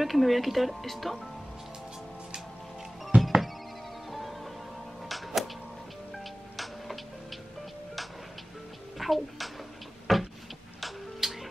creo que me voy a quitar esto. Au.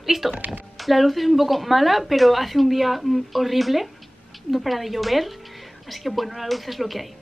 Listo. La luz es un poco mala, pero hace un día mm, horrible. No para de llover. Así que bueno, la luz es lo que hay.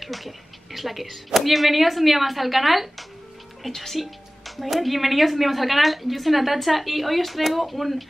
Es lo que es la que es. Bienvenidos un día más al canal. Hecho así. Bienvenidos un día más al canal. Yo soy Natacha y hoy os traigo un...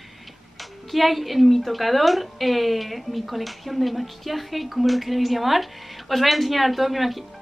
¿Qué hay en mi tocador? Eh, mi colección de maquillaje, como lo queréis llamar. Os voy a enseñar todo mi maquillaje...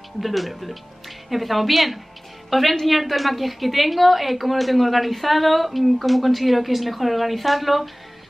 Empezamos bien. Os voy a enseñar todo el maquillaje que tengo, eh, cómo lo tengo organizado, mm, cómo considero que es mejor organizarlo,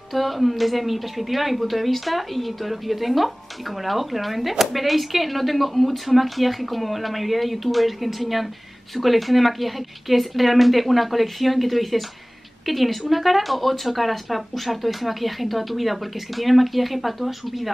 todo mm, desde mi perspectiva, mi punto de vista y todo lo que yo tengo y cómo lo hago, claramente. Veréis que no tengo mucho maquillaje como la mayoría de youtubers que enseñan su colección de maquillaje, que es realmente una colección que tú dices... ¿Qué tienes? ¿Una cara o ocho caras para usar todo ese maquillaje en toda tu vida? Porque es que tiene maquillaje para toda su vida.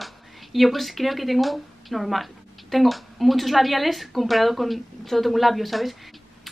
Y yo pues creo que tengo normal. Tengo muchos labiales comparado con... Solo tengo un labio, ¿sabes?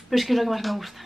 pero es que es lo que más me gusta.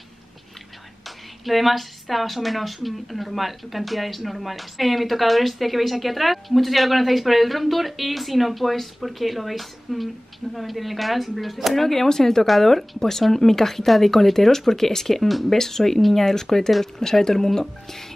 Pero bueno. Lo demás está más o menos mm, normal, cantidades normales. Eh, mi tocador este que veis aquí atrás, muchos ya lo conocéis por el room tour y si no pues porque lo veis mm, normalmente en el canal, siempre lo estoy Lo que vemos en el tocador pues son mi cajita de coleteros porque es que, mm, ves, soy niña de los coleteros, lo sabe todo el mundo.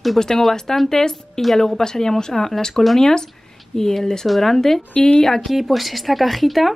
Y pues tengo bastantes y ya luego pasaríamos a las colonias y el desodorante. Y aquí pues esta cajita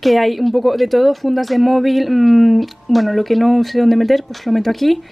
que hay un poco de todo, fundas de móvil, mmm, bueno, lo que no sé dónde meter, pues lo meto aquí.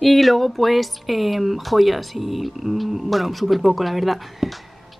Y luego pues eh, joyas y, mmm, bueno, súper poco la verdad.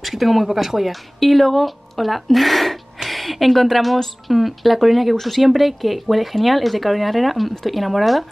Es que tengo muy pocas joyas. Y luego, hola, encontramos mmm, la colonia que uso siempre, que huele genial, es de Carolina Herrera, mm, estoy enamorada.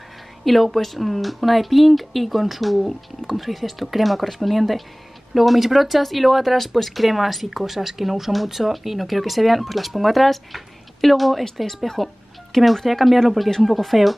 Y luego pues mm, una de pink y con su, ¿cómo se dice esto? Crema correspondiente. Luego mis brochas y luego atrás pues cremas y cosas que no uso mucho y no quiero que se vean, pues las pongo atrás. Y luego este espejo, que me gustaría cambiarlo porque es un poco feo.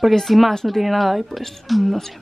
Porque sin más no tiene nada y pues no sé.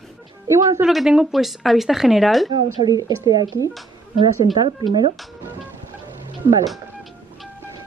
Y bueno, esto es lo que tengo pues a vista general. Vamos a abrir este de aquí. Me voy a sentar primero. Vale.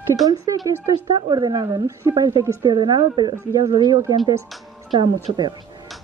Que conste que esto está ordenado. No sé si parece que esté ordenado, pero ya os lo digo que antes estaba mucho peor.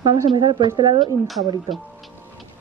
Vamos a empezar por este lado y mi favorito.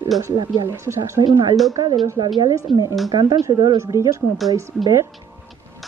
Los labiales. O sea, soy una loca de los labiales. Me encantan, sobre todo los brillos, como podéis ver.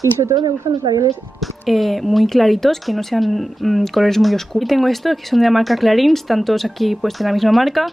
Y sobre todo me gustan los labiales eh, muy claritos, que no sean mmm, colores muy oscuros. Y tengo estos que son de la marca Clarins, tantos aquí pues de la misma marca.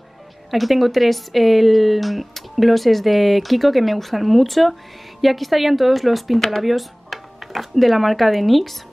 Aquí tengo tres el, glosses de Kiko que me gustan mucho. Y aquí estarían todos los pintalabios de la marca de NYX.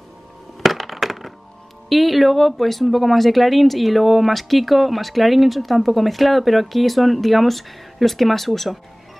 Y luego pues un poco más de Clarins y luego más Kiko, más Clarins, está un poco mezclado, pero aquí son digamos los que más uso.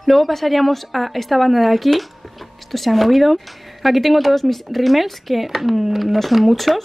Luego pasaríamos a esta banda de aquí, esto se ha movido. Aquí tengo todos mis rímels, que mmm, no son muchos,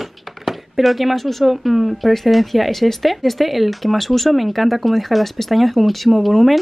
pero el que más uso mmm, por excelencia es este. Este, el que más uso, me encanta cómo deja las pestañas con muchísimo volumen.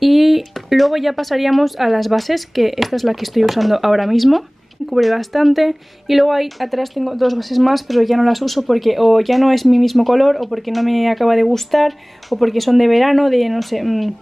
Y luego ya pasaríamos a las bases, que esta es la que estoy usando ahora mismo. Cubre bastante. Y luego ahí atrás tengo dos bases más, pero ya no las uso porque o ya no es mi mismo color, o porque no me acaba de gustar, o porque son de verano, de no sé... Mmm,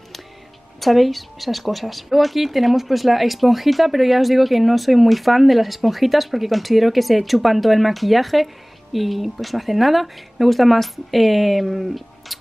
¿sabéis? Esas cosas. Luego aquí tenemos pues la esponjita, pero ya os digo que no soy muy fan de las esponjitas porque considero que se chupan todo el maquillaje y pues no hacen nada. Me gusta más, eh,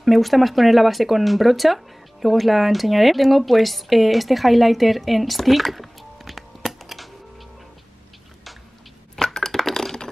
me gusta más poner la base con brocha, luego os la enseñaré. Tengo pues eh, este highlighter en stick.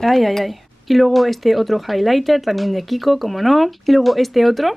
Ay, ay, ay. Y luego este otro highlighter, también de Kiko, como no. Y luego este otro,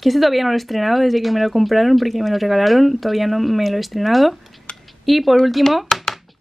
que este todavía no lo he estrenado desde que me lo compraron porque me lo regalaron, todavía no me lo he estrenado. Y por último,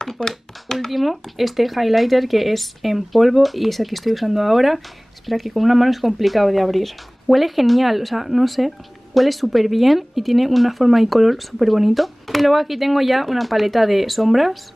y por último, este highlighter que es en polvo y es el que estoy usando ahora. Espera que con una mano es complicado de abrir. Huele genial, o sea, no sé, huele súper bien y tiene una forma y color súper bonito. Y luego aquí tengo ya una paleta de sombras,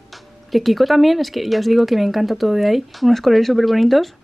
de Kiko también, es que ya os digo que me encanta todo de ahí. Unos colores súper bonitos.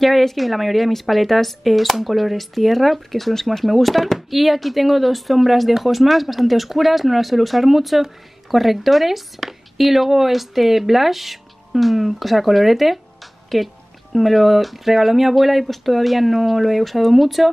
Ya veréis que la mayoría de mis paletas eh, son colores tierra, porque son los que más me gustan. Y aquí tengo dos sombras de ojos más, bastante oscuras, no las suelo usar mucho. Correctores. Y luego este blush, mmm, o sea, colorete, que me lo regaló mi abuela y pues todavía no lo he usado mucho.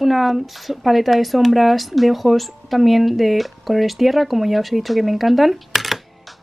Una paleta de sombras de ojos también de colores tierra, como ya os he dicho que me encantan.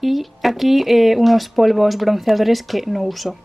Y aquí eh, unos polvos bronceadores que no uso.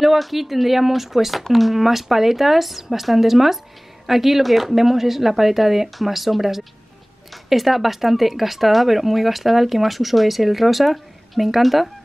Luego aquí tendríamos pues mm, más paletas, bastantes más. Aquí lo que vemos es la paleta de más sombras. Está bastante gastada, pero muy gastada. El que más uso es el rosa. Me encanta.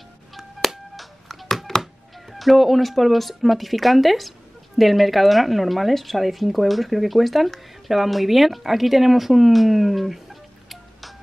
Luego unos polvos matificantes del Mercadona normales, o sea, de 5 euros creo que cuestan, pero van muy bien. Aquí tenemos un...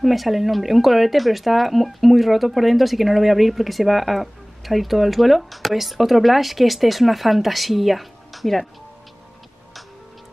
no me sale el nombre, un colorete, pero está muy roto por dentro, así que no lo voy a abrir porque se va a salir todo al suelo. Pues otro blush, que este es una fantasía. Mirad.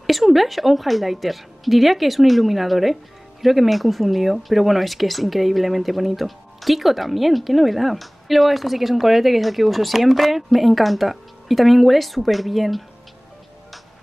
¿Es un blush o un highlighter? Diría que es un iluminador, ¿eh? Creo que me he confundido, pero bueno, es que es increíblemente bonito. Kiko también, qué novedad. Y luego esto sí que es un colorete, que es el que uso siempre. Me encanta. Y también huele súper bien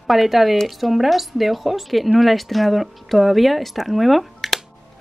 paleta de sombras de ojos que no la he estrenado todavía, está nueva.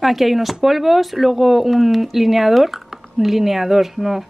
Aquí hay unos polvos, luego un lineador, un lineador, no.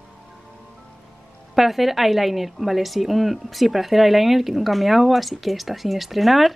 Para hacer eyeliner, vale, sí, un, sí, para hacer eyeliner que nunca me hago, así que está sin estrenar.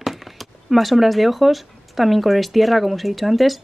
Más sombras de ojos, también colores tierra, como os he dicho antes.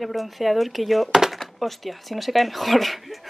El bronceador que yo... Hostia, si no se cae mejor.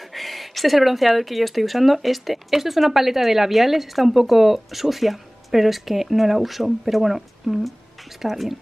Este es el bronceador que yo estoy usando, este. Esto es una paleta de labiales, está un poco sucia, pero es que no la uso. Pero bueno, mm, está bien.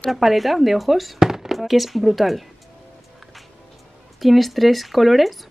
Otra paleta de ojos que es brutal. Tienes tres colores.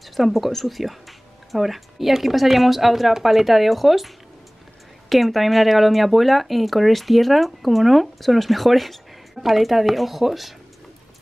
Eso está un poco sucio ahora. Y aquí pasaríamos a otra paleta de ojos que también me la regaló mi abuela. Y colores tierra, como no, son los mejores. Paleta de ojos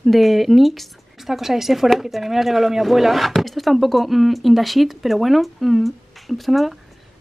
de NYX. Esta cosa de Sephora que también me la regaló mi abuela. Esto está un poco mm, in the shit, pero bueno, mm, no pasa nada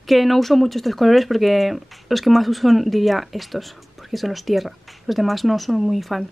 que no uso mucho estos colores porque los que más uso diría, estos, porque son los tierra. Los demás no son muy fan.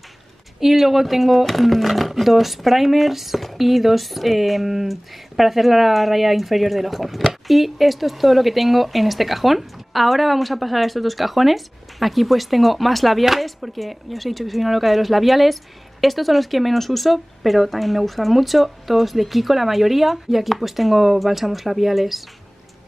Y luego tengo mm, dos primers y dos em, para hacer la raya inferior del ojo. Y esto es todo lo que tengo en este cajón. Ahora vamos a pasar a estos dos cajones. Aquí pues tengo más labiales porque ya os he dicho que soy una loca de los labiales. Estos son los que menos uso, pero también me gustan mucho. Todos de Kiko la mayoría. Y aquí pues tengo bálsamos labiales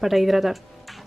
para hidratar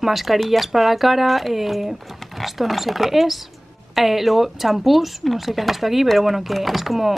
mascarillas para la cara, eh, esto no sé qué es. Eh, luego champús, no sé qué hace esto aquí, pero bueno, que es como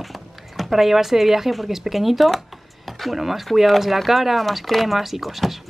para llevarse de viaje porque es pequeñito. Bueno, más cuidados de la cara, más cremas y cosas.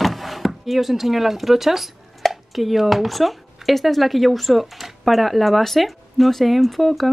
Y os enseño las brochas que yo uso. Esta es la que yo uso para la base. No se enfoca.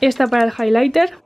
Esta para el highlighter.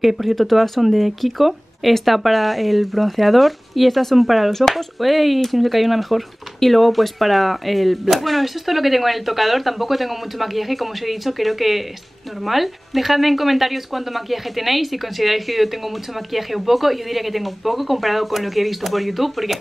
Que por cierto todas son de Kiko. Esta para el bronceador y estas son para los ojos. Uy, si no se cae una mejor. Y luego pues para el blush. Bueno, eso es todo lo que tengo en el tocador. Tampoco tengo mucho maquillaje, como os he dicho, creo que es normal. Dejadme en comentarios cuánto maquillaje tenéis. Si consideráis que yo tengo mucho maquillaje o poco. Yo diría que tengo poco comparado con lo que he visto por YouTube, porque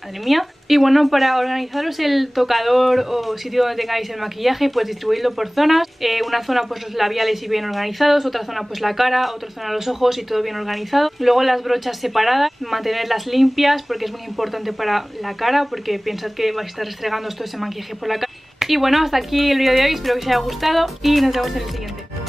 madre mía. Y bueno, para organizaros el tocador o sitio donde tengáis el maquillaje, pues distribuidlo por zonas. Eh, una zona pues los labiales y bien organizados, otra zona pues la cara, otra zona los ojos y todo bien organizado. Luego las brochas separadas, mantenerlas limpias porque es muy importante para la cara, porque pensad que vais a estar restregando todo ese maquillaje por la cara. Y bueno, hasta aquí el vídeo de hoy, espero que os haya gustado y nos vemos en el siguiente.